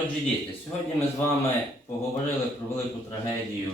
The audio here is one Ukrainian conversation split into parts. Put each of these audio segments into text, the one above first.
Отже, діти, сьогодні ми з вами поговорили про велику трагедію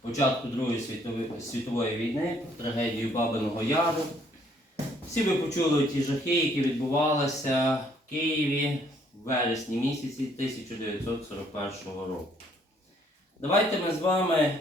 початку Другої світової, війни, трагедію Бабиного Яру. Всі ви почули ті жахи, які відбувалися в Києві в вересні місяці 1941 року. Давайте ми з вами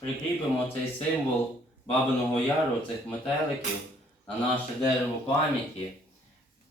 прикріпимо цей символ Бабиного Яру, цих метеликів на наше дерево пам'яті.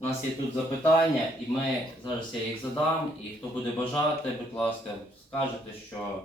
У нас є тут запитання, і ми зараз я їх задам. І хто буде бажати, будь ласка, скажете, що,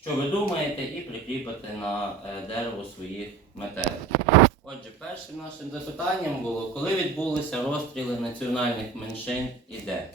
що ви думаєте, і прикріпите на е, дерево своїх метеликів. Отже, першим нашим запитанням було, коли відбулися розстріли національних меншин і де?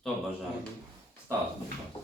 Хто бажає? Стас, будь ласка.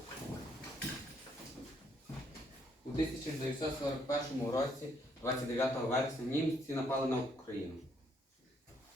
У 1941 році, 29 вересня, німці напали на Україну.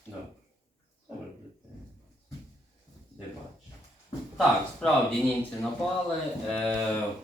Добре. Так, справді німці напали. Е,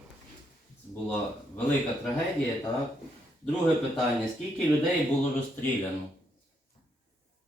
це була велика трагедія, так? Друге питання: скільки людей було розстріляно?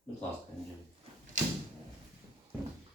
Будь ласка, Анжела.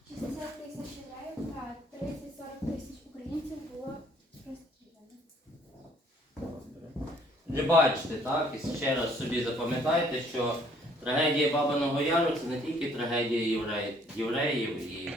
60 тисяч євреїв та 30-40 тисяч українців було розстріляно. Вже бачите, так? І ще раз собі запам'ятайте, що трагедія Бабиного Яру це не тільки трагедія євреїв, і,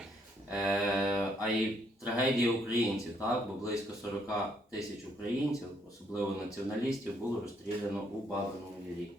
е, а й трагедія українців, так? Бо близько 40 тисяч українців, особливо націоналістів, було розстріляно у Бабиному Ярі.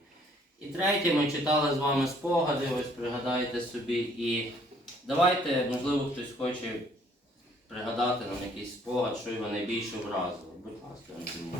І третє, ми читали з вами спогади, ось пригадайте собі. І давайте, можливо, хтось хоче пригадати нам якийсь спогад, що його найбільше вразило. Будь ласка, Антоніна.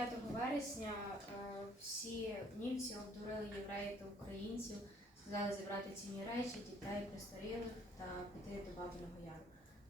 29 вересня е, всі німці обдурили євреїв та українців, сказали зібрати цінні речі, дітей престарілих та піти до Бабиного Яру.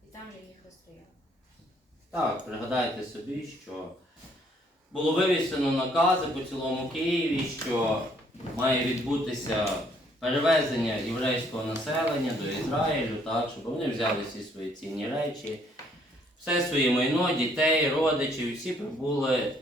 І там же їх розстріляли. Так, пригадайте собі, що було вивісено накази по цілому Києві, що має відбутися перевезення єврейського населення до Ізраїлю, так, щоб вони взяли всі свої цінні речі, все своє майно, дітей, родичів, всі прибули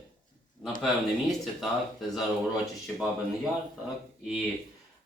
на певне місце, так, це зараз урочище Бабин Яр, так, і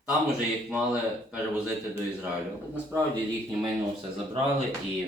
там уже їх мали перевозити до Ізраїлю. Але насправді їхнє майно все забрали і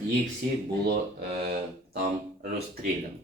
їх всіх було е, там розстріляно.